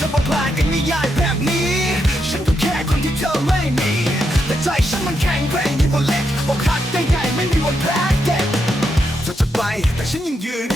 จะมาพลาดกันมิยายแบบนี้ ฉันก็แค่คนที่เธอไม่มี แต่ใจฉันมันแข็งแกร่งยิ่งกว่าเล็กอกหักได้ไงไม่มีวันแพ้เก็บเธอจะไปแต่ฉันยังยืน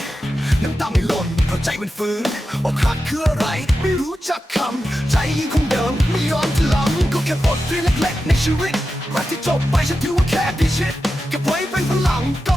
น้ำตาไม่หล่นเพราะใจมันฟื้นอกขาดคืออะไร ไม่รู้จักคำ ใจยิ่งคงเดิมไม่ยอมจะล้ำก็แค่บทเรียนเล็กๆในชีวิตรักที่จบไปฉันถือว่าแค่ดีชิตเก็บไว้เป็นพลังก็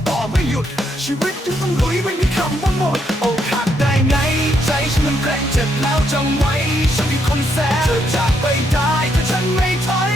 ชีวิตที่ต้องลุยไม่มีคำว่าหมดโอ้หักได้ไง ใจฉันมันแกร่งเจ็บแล้วจำไว้ฉันมีคนแสบเธอจากไปได้แต่ฉันไม่ถอย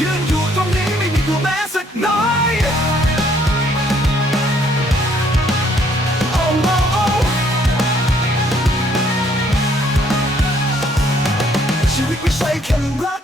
ยืนอยู่ตรงนี้ไม่มีตัวแม้สักน้อยชีวิตไม่ใช่แค่รัก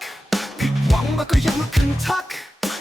ผิดหวังมาก็ยังลุกขึ้นทัก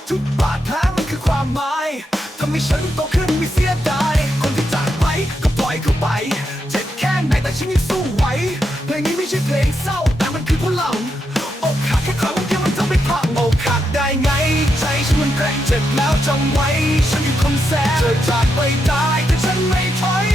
ทุกบาดแผลมันคือความหมายทำให้ฉันตก ฉันยัสู้ไหวเพลงนี้ไม่ใช่เพลงเศร้า แต่มันคือพลังอกหักแค่ครั้งเดียวมันทำให้พังอกหักได้ไง ใจฉันมันแกร่งเจ็บแล้วจำไว้ ฉันคือคนแสบเธอจากไปตายแต่ฉันไม่ถอย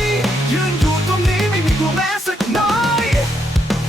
ยืนอยู่ตรงนี้ไม่มีกลัวแม้สักน้อย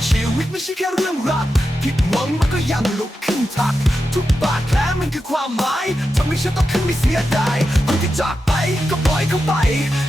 ชีวิตไม่ใช่แค่เรื่องรักผิดหวังมันก็ยังลุกขึ้นทัก ทุกบาดแผลมันคือความหมายทำให้ฉันต้องขึ้นไม่เสียดายคนที่จากไปก็ปล่อยเขาไป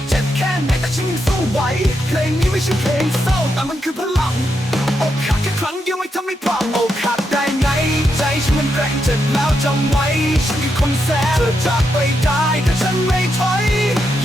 เจ็บแค่ไหนแต่ฉันยังสู้ไหว เพลงนี้ไม่ใช่เพลงเศร้าแต่มันคือพลังอกหักแค่ครั้งเดียวไม่ทำให้พังอกหักได้ไง ใจฉันมันแกร่งเจ็บแล้วจำไว้ ฉันคือคนแสบเธอจากไปได้แต่ฉันไม่ถอย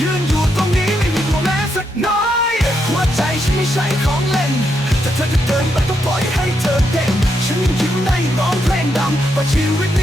ยืนอยู่ตรงนี้ไม่มีตัวแม้สักน้อยหัวใจฉันไม่ใช่ของเล่นแต่เธอจะเดินไปก็ปล่อยให้เธอเด่นฉันยิ้มได้ร้องเพลงดังประชีวิต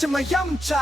จะมาย่ำใจ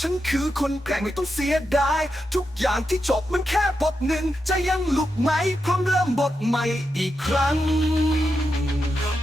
ฉันคือคนแกร่งไม่ต้องเสียดาย ทุกอย่างที่จบมันแค่บทหนึ่ง จะยังลุกไหมพร้อมเริ่มบทใหม่อีกครั้ง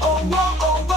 Oh Oh อ้โอ้